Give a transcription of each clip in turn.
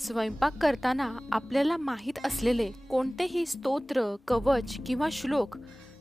स्वयंपाक करताना आपल्याला माहीत असलेले कोणतेही स्तोत्र कवच किंवा श्लोक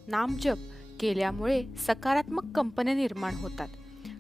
नामजप केल्यामुळे सकारात्मक कंपन्या निर्माण होतात.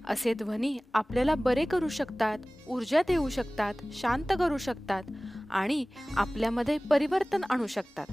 असे ध्वनी आपल्याला बरे करू शकतात ऊर्जा देऊ शकतात शांत करू शकतात आणि आपल्यामध्ये परिवर्तन आणू शकतात.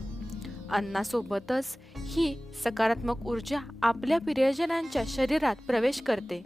अन्नासोबतच ही सकारात्मक ऊर्जा आपल्या प्रियजनांच्या शरीरात प्रवेश करते.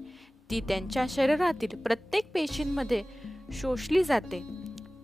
ती त्यांच्या शरीरातील प्रत्येक पेशींमध्ये शोषली जाते.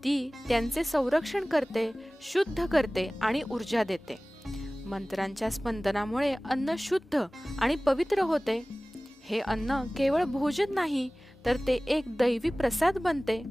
ती त्यांचे संरक्षण करते शुद्ध करते आणि ऊर्जा देते. मंत्रांच्या स्पंदनामुळे अन्न शुद्ध आणि पवित्र होते. हे अन्न केवळ भोजन नाही तर ते एक दैवी प्रसाद बनते.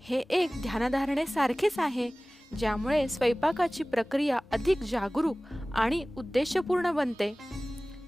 हे एक ध्यानधारणेसारखेच आहे ज्यामुळे स्वयंपाकाची प्रक्रिया अधिक जागरूक आणि उद्देशपूर्ण बनते.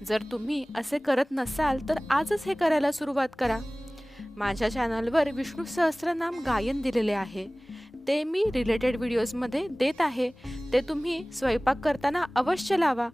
जर तुम्ही असे करत नसाल तर आजच हे करायला सुरुवात करा. माझ्या चॅनलवर विष्णू सहस्रनाम गायन दिलेले आहे. ते मी रिलेटेड व्हिडिओजमध्ये देत आहे. ते तुम्ही स्वयंपाक करताना अवश्य लावा.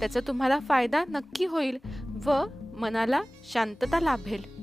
त्याचा तुम्हाला फायदा नक्की होईल व मनाला शांतता लाभेल.